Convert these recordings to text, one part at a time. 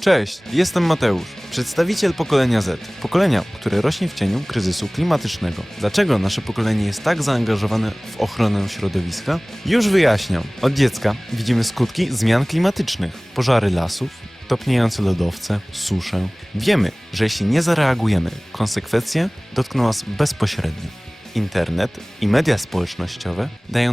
Cześć, jestem Mateusz, przedstawiciel pokolenia Z. Pokolenia, które rośnie w cieniu kryzysu klimatycznego. Dlaczego nasze pokolenie jest tak zaangażowane w ochronę środowiska? Już wyjaśniam. Od dziecka widzimy skutki zmian klimatycznych. Pożary lasów, topniejące lodowce, suszę. Wiemy, że jeśli nie zareagujemy, konsekwencje dotkną nas bezpośrednio. Internet i media społecznościowe dają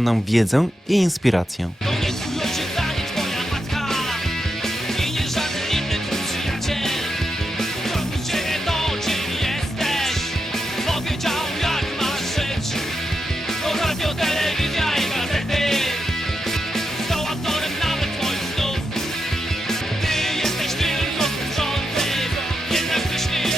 nam wiedzę i inspirację.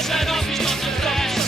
Set up, he's not the.